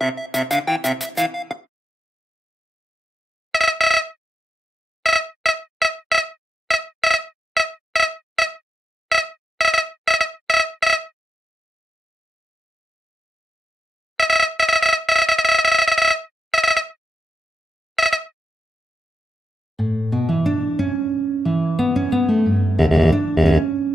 Mm-hmm.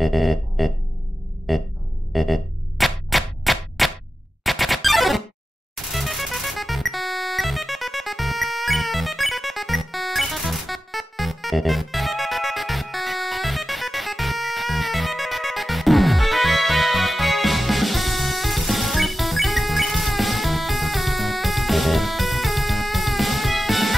Eh, eh, eh.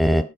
え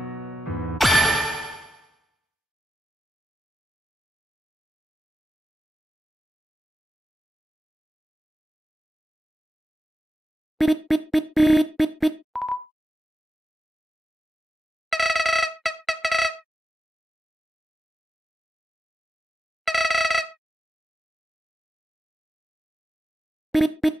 pit pit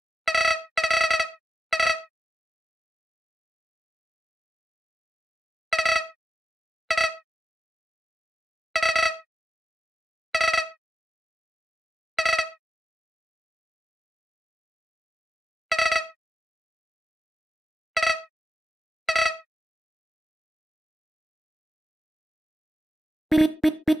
pit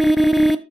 Mm-hmm.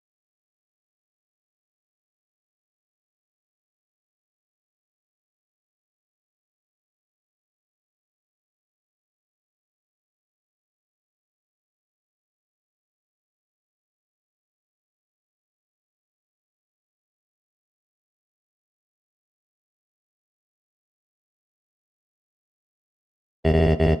Uh...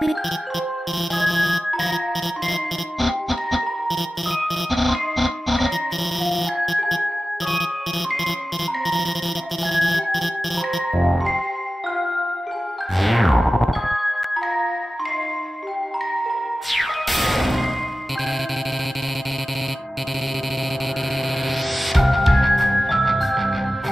Beep.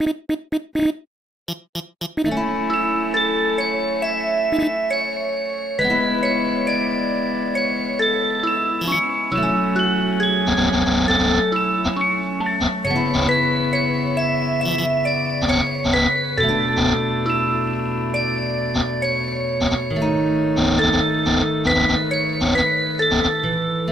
beep beep beep beep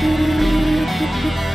Thank you.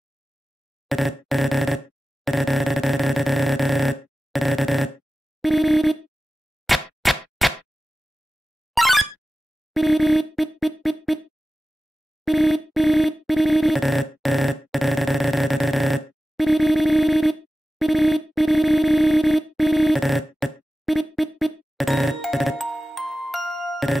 Uh...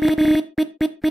ピピピピピピ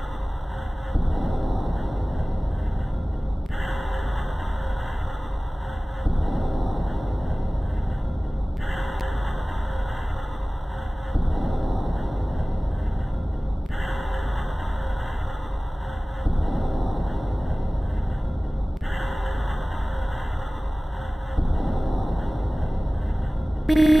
Beep.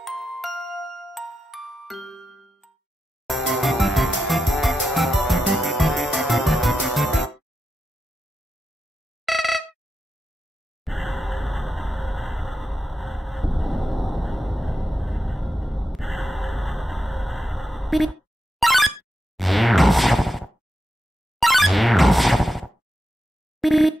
Beep.